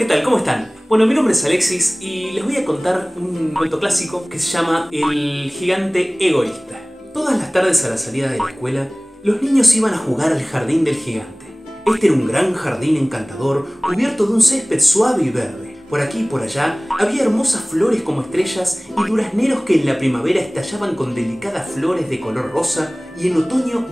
¿qué tal? ¿Cómo están? Bueno, mi nombre es Alexis y les voy a contar un cuento clásico que se llama El gigante egoísta. Todas las tardes a la salida de la escuela, los niños iban a jugar al jardín del gigante. Este era un gran jardín encantador, cubierto de un césped suave y verde. Por aquí y por allá había hermosas flores como estrellas y durazneros que en la primavera estallaban con delicadas flores de color rosa y en otoño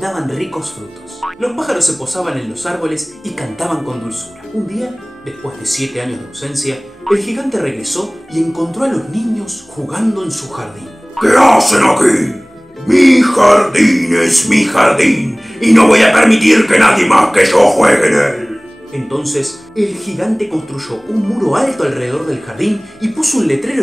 daban ricos frutos. Los pájaros se posaban en los árboles y cantaban con dulzura. Un día, después de siete años de ausencia, el gigante regresó y encontró a los niños jugando en su jardín. ¿Qué hacen aquí? Mi jardín es mi jardín y no voy a permitir que nadie más que yo juegue en él. Entonces, el gigante construyó un muro alto alrededor del jardín y puso un letrero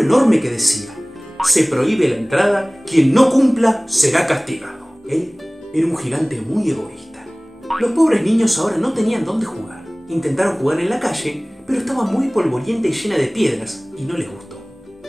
enorme que decía, se prohíbe la entrada, quien no cumpla será castigado. Él era un gigante muy egoísta. Los pobres niños ahora no tenían dónde jugar. Intentaron jugar en la calle, pero estaba muy polvorienta y llena de piedras y no les gustó.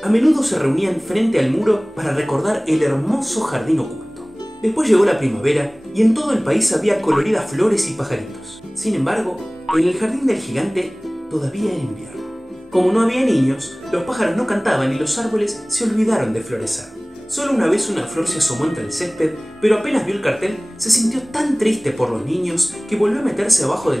A menudo se reunían frente al muro para recordar el hermoso jardín oculto. Después llegó la primavera y en todo el país había coloridas flores y pajaritos. Sin embargo, en el jardín del gigante todavía era invierno. Como no había niños, los pájaros no cantaban y los árboles se olvidaron de florecer. Solo una vez una flor se asomó entre el césped, pero apenas vio el cartel, se sintió tan triste por los niños que volvió a meterse abajo de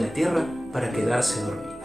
la tierra para quedarse dormida.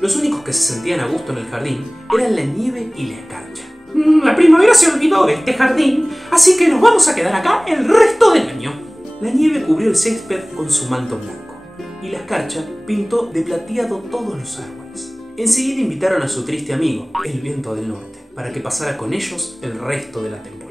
Los únicos que se sentían a gusto en el jardín eran la nieve y la escarcha. Mm, La primavera se olvidó de este jardín, así que nos vamos a quedar acá el resto del año. La nieve cubrió el césped con su manto blanco, y la escarcha pintó de plateado todos los árboles. Enseguida invitaron a su triste amigo, el viento del norte, para que pasara con ellos el resto de la temporada.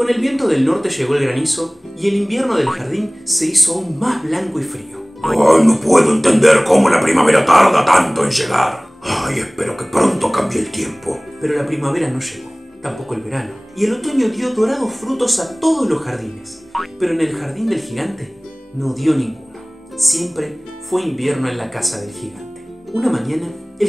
Con el viento del norte llegó el granizo, y el invierno del jardín se hizo aún más blanco y frío. Ay, no puedo entender cómo la primavera tarda tanto en llegar. Ay, espero que pronto cambie el tiempo. Pero la primavera no llegó, tampoco el verano, y el otoño dio dorados frutos a todos los jardines. Pero en el jardín del gigante no dio ninguno. Siempre fue invierno en la casa del gigante. Una mañana, el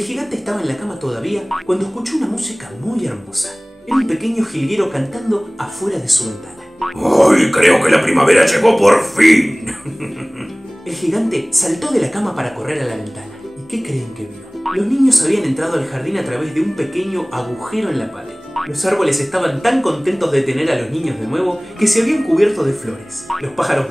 gigante estaba en la cama todavía cuando escuchó una música muy hermosa. Era un pequeño jilguero cantando afuera de su ventana. Ay, creo que la primavera llegó por fin. El gigante saltó de la cama para correr a la ventana. ¿Y qué creen que vio? Los niños habían entrado al jardín a través de un pequeño agujero en la pared. Los árboles estaban tan contentos de tener a los niños de nuevo que se habían cubierto de flores. Los pájaros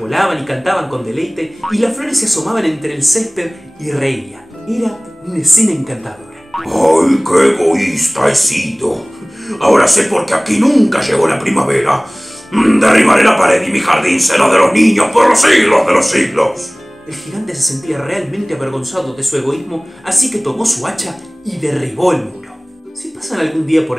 volaban y cantaban con deleite y las flores se asomaban entre el césped y reían. Era una escena encantadora. Ay, qué egoísta he sido. Ahora sé por qué aquí nunca llegó la primavera. Mm, Derribaré la pared y mi jardín será de los niños por los siglos de los siglos. El gigante se sentía realmente avergonzado de su egoísmo, así que tomó su hacha y derribó el muro. Si pasan algún día por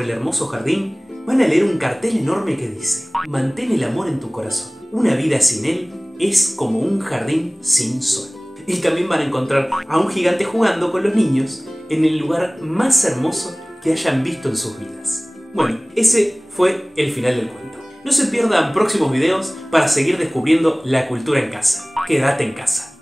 el hermoso jardín, van a leer un cartel enorme que dice, mantén el amor en tu corazón. Una vida sin él es como un jardín sin sol. Y también van a encontrar a un gigante jugando con los niños en el lugar más hermoso que hayan visto en sus vidas. Bueno, ese fue el final del cuento. No se pierdan próximos videos para seguir descubriendo la cultura en casa. Quédate en casa.